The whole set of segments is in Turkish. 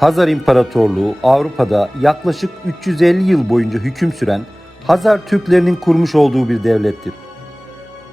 Hazar İmparatorluğu Avrupa'da yaklaşık 350 yıl boyunca hüküm süren Hazar Türklerinin kurmuş olduğu bir devlettir.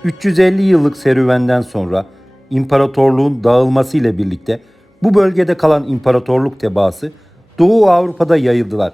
350 yıllık serüvenden sonra imparatorluğun dağılması ile birlikte bu bölgede kalan imparatorluk tebaası Doğu Avrupa'da yayıldılar.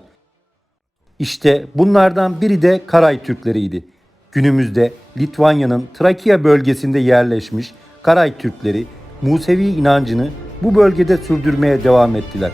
İşte bunlardan biri de Karay Türkleriydi. Günümüzde Litvanya'nın Trakya bölgesinde yerleşmiş Karay Türkleri Musevi inancını bu bölgede sürdürmeye devam ettiler.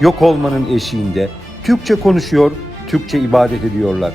Yok olmanın eşiğinde Türkçe konuşuyor, Türkçe ibadet ediyorlar.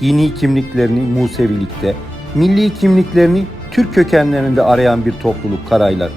Dini kimliklerini Musevilikte, milli kimliklerini Türk kökenlerinde arayan bir topluluk Karaylar.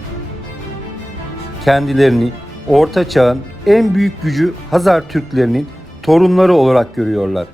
Kendilerini Orta Çağ'ın en büyük gücü Hazar Türklerinin torunları olarak görüyorlar.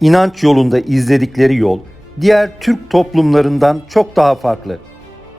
İnanç yolunda izledikleri yol diğer Türk toplumlarından çok daha farklı.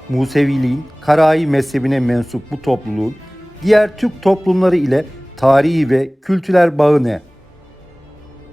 Museviliğin Karayi mezhebine mensup bu topluluğun diğer Türk toplumları ile tarihi ve kültürel bağı ne?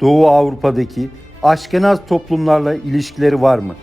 Doğu Avrupa'daki Aşkenaz toplumlarla ilişkileri var mı?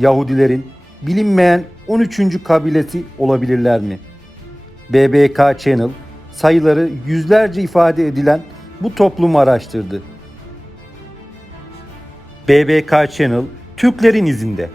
Yahudilerin bilinmeyen 13. kabilesi olabilirler mi? BBK Channel sayıları yüzlerce ifade edilen bu toplumu araştırdı. BBK Channel Türklerin izinde.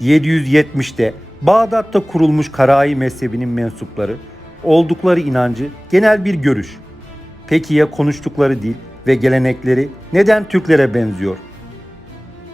770'te Bağdat'ta kurulmuş Karayi mezhebinin mensupları oldukları inancı genel bir görüş. Peki ya konuştukları dil ve gelenekleri neden Türklere benziyor?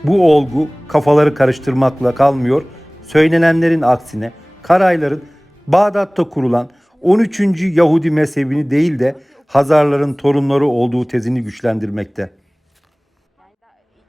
Bu olgu kafaları karıştırmakla kalmıyor, söylenenlerin aksine Karayların Bağdat'ta kurulan 13. Yahudi mezhebini değil de Hazarların torunları olduğu tezini güçlendirmekte.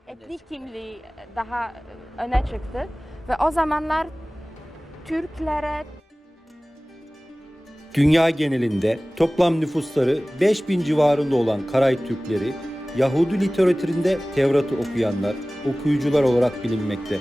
etnik kimliği daha öne çıktı ve o zamanlar Türklere Dünya genelinde toplam nüfusları 5000 civarında olan Karay Türkleri, Yahudi literatüründe Tevrat'ı okuyanlar, okuyucular olarak bilinmekte.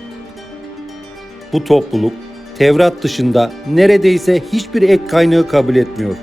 Bu topluluk Tevrat dışında neredeyse hiçbir ek kaynağı kabul etmiyor.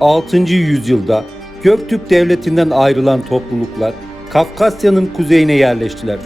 6. yüzyılda Göktürk Devleti'nden ayrılan topluluklar Kafkasya'nın kuzeyine yerleştiler.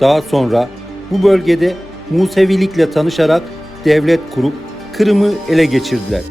Daha sonra bu bölgede Musevilikle tanışarak devlet kurup Kırım'ı ele geçirdiler.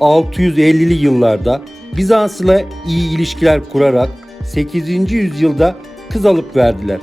650'li yıllarda Bizans'la iyi ilişkiler kurarak 8. yüzyılda kız alıp verdiler.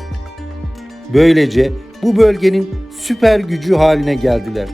Böylece bu bölgenin süper gücü haline geldiler.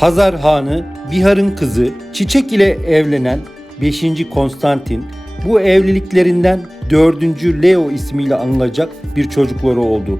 Hazar Hanı Bihar'ın kızı Çiçek ile evlenen 5. Konstantin bu evliliklerinden 4. Leo ismiyle anılacak bir çocukları oldu.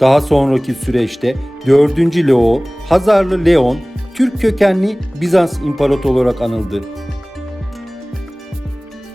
Daha sonraki süreçte 4. Leo, Hazarlı Leon, Türk kökenli Bizans İmparatoru olarak anıldı.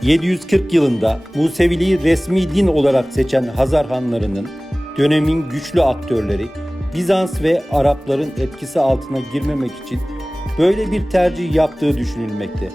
740 yılında Museviliği resmi din olarak seçen Hazar Hanlarının dönemin güçlü aktörleri Bizans ve Arapların etkisi altına girmemek için böyle bir tercih yaptığı düşünülmekte.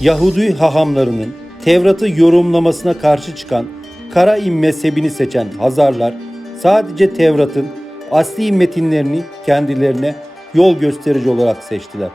Yahudi hahamlarının Tevrat'ı yorumlamasına karşı çıkan Karaim mezhebini seçen Hazarlar sadece Tevrat'ın asli metinlerini kendilerine yol gösterici olarak seçtiler.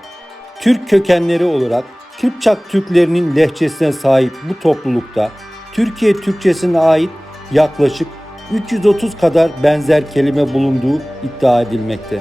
Türk kökenleri olarak Kıpçak Türklerinin lehçesine sahip bu toplulukta Türkiye Türkçesine ait yaklaşık 330 kadar benzer kelime bulunduğu iddia edilmekte.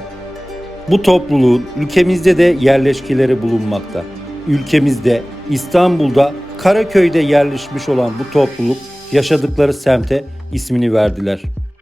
Bu topluluğun ülkemizde de yerleşkeleri bulunmakta. Ülkemizde İstanbul'da Karaköy'de yerleşmiş olan bu topluluk yaşadıkları semte ismini verdiler.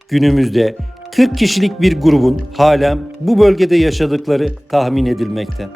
Günümüzde 40 kişilik bir grubun halen bu bölgede yaşadıkları tahmin edilmekte.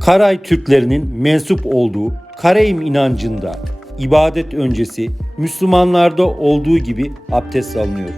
Karay Türklerinin mensup olduğu Karayim inancında ibadet öncesi Müslümanlarda olduğu gibi abdest alınıyor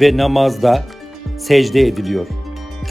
ve namazda secde ediliyor.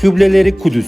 Kıbleleri Kudüs,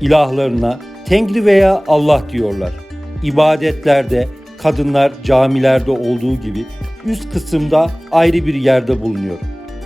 ilahlarına Tengri veya Allah diyorlar. İbadetlerde kadınlar camilerde olduğu gibi üst kısımda ayrı bir yerde bulunuyor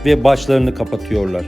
ve başlarını kapatıyorlar.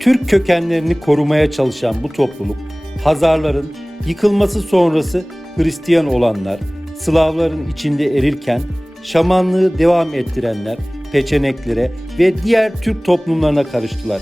Türk kökenlerini korumaya çalışan bu topluluk Hazarların yıkılması sonrası Hristiyan olanlar, Slavların içinde erirken şamanlığı devam ettirenler peçeneklere ve diğer Türk toplumlarına karıştılar.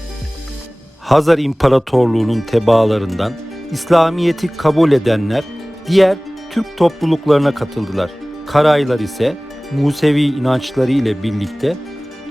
Hazar İmparatorluğu'nun tebaalarından İslamiyet'i kabul edenler diğer Türk topluluklarına katıldılar. Karaylar ise Musevi inançları ile birlikte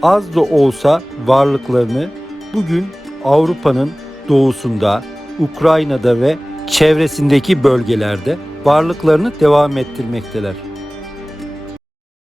az da olsa varlıklarını bugün Avrupa'nın doğusunda, Ukrayna'da ve çevresindeki bölgelerde varlıklarını devam ettirmekteler.